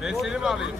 Resleri mi alayım?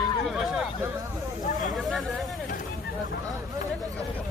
Yengemi başa gideceğim. Yengem nerede?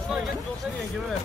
Şuna gel, olsana yengeme ver.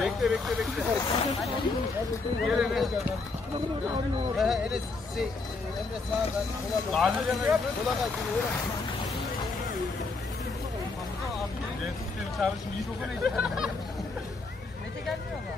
Bekle bekle bekle. Gel Enes. Enes şey, Emre sağdan. Mahallede mi yapın? Kola kaçıyor. Renkli çağrışım iyi çok önemli. Mete gelmiyor mu?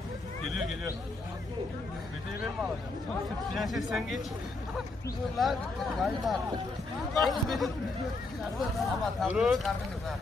Geliyor geliyor. Mete'yi ben mi alacağım? Prenses sen geç. Dur lan. Galiba. Ama Durun. çıkardınız ha.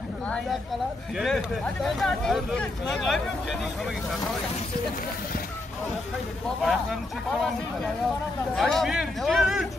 Lan. Gel. Hadi dur. Lan kaybım kendin. Arkama git arkama git. Ayaklarını çek tamam mı? Kaç bir, iki, üç.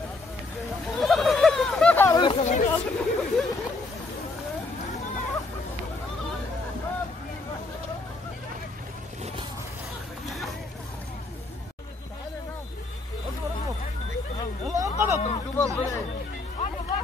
والله انقبض الجبر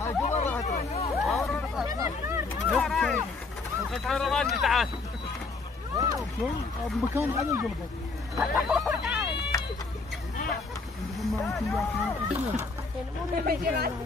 الجبر راحت راحت راحت تعال مكان على القلبة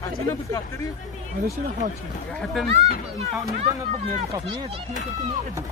عشان بالكافتري هذا شنو حاجة حتى نقدر نضبط 500 500 300 ادنى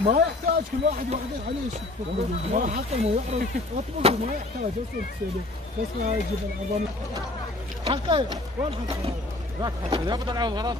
ما يحتاج كل واحد واحد عليه شوف ما حق ما يعرف اطبق ما يحتاج أصلا تسوي بس ما يجيب العظام حقه وين حقه؟ ذاك حتى ياخذ العوض خلاص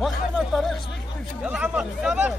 وخرنا الطريق إيش بك تمشي يلا عمر سابق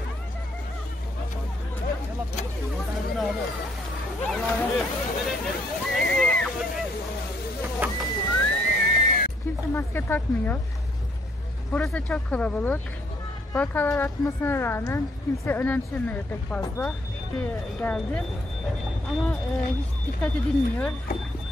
Kimse maske takmıyor. Burası çok kalabalık. Vakalar artmasına rağmen kimse önemsemiyor pek fazla. Bir Geldim. Ama e, hiç dikkat edilmiyor.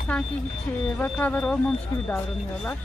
Sanki hiç e, vakalar olmamış gibi davranıyorlar.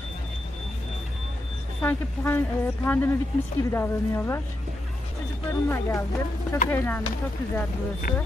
Sanki pan- e, pandemi bitmiş gibi davranıyorlar. Çocuklarımla geldim. Çok eğlendim. Çok güzel burası.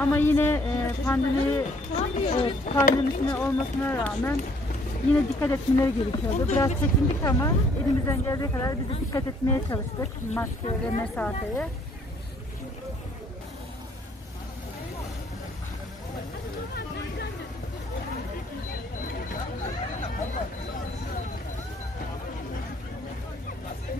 Ama yine e, pandemi e, pandemisine olmasına rağmen yine dikkat etmeleri gerekiyordu. Biraz çekindik ama elimizden geldiği kadar biz de dikkat etmeye çalıştık. Maske ve mesafeye.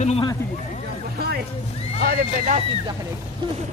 انت ما تجي هذا بلاش الزحلق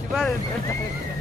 شباب الزحلق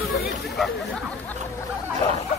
Thank you.